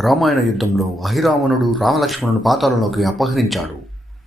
రామాయణ యుద్ధంలో అహిరావణుడు రామలక్ష్మణుని పాతాళంలోకి అపహరించాడు.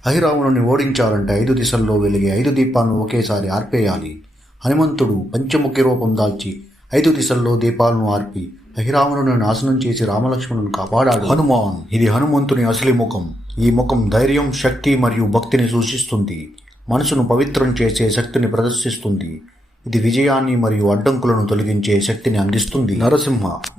అహిరావణుని ఓడించాలంటే ఐదు దిశల్లో వెలిగే ఐదు దీపాలను ఒకేసారి ఆర్పేయాలి. హనుమంతుడు పంచముఖి రూపం దాల్చి ఐదు దిశల్లో దీపాలను ఆర్పి అహిరావణుని నాశనం చేసి రామలక్ష్మణుని కాపాడాడు. హనుమాన్ ఇది హనుమంతుని అసలి ముఖం. ఈ ముఖం ధైర్యం శక్తి మరియు భక్తిని సూచిస్తుంది. మనసును పవిత్రం చేసే శక్తిని ప్రదర్శిస్తుంది. ఇది విజయాన్ని మరియు అడ్డంకులను తొలగించే శక్తిని అందిస్తుంది. నరసింహ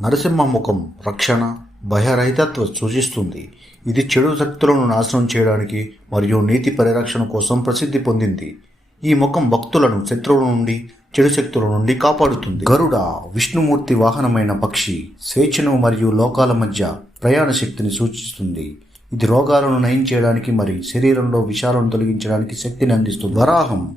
నరసింహ ముఖం రక్షణ భయరహితత్వ సూచిస్తుంది ఇది చెడు శక్తులను నాశనం చేయడానికి మరియు నీతి పరిరక్షణ కోసం ప్రసిద్ధి పొందింది. ఈ ముఖం భక్తులను శత్రువుల నుండి చెడు శక్తుల నుండి కాపాడుతుంది. గరుడ విష్ణుమూర్తి వాహనమైన పక్షి స్వేచ్ఛను మరియు లోకాల మధ్య ప్రయాణ శక్తిని సూచిస్తుంది. ఇది రోగాలను నయం చేయడానికి మరియు శరీరంలో విషాలను తొలగించడానికి శక్తిని అందిస్తుంది. వరాహం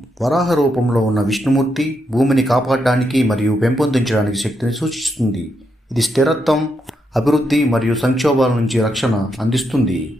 వరాహ రూపంలో ఉన్న విష్ణుమూర్తి భూమిని కాపాడడానికి మరియు పెంపొందించడానికి శక్తిని సూచిస్తుంది. ఇది స్థిరత్వం అభివృద్ధి మరియు సంక్షోభాల నుంచి రక్షణ అందిస్తుంది.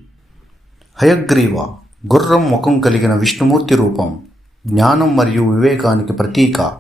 హయగ్రీవ గుర్రం ముఖం కలిగిన విష్ణుమూర్తి రూపం జ్ఞానం మరియు వివేకానికి ప్రతీక.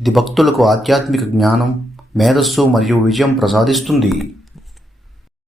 ఇది భక్తులకు ఆధ్యాత్మిక జ్ఞానం మేధస్సు మరియు విజయం ప్రసాదిస్తుంది.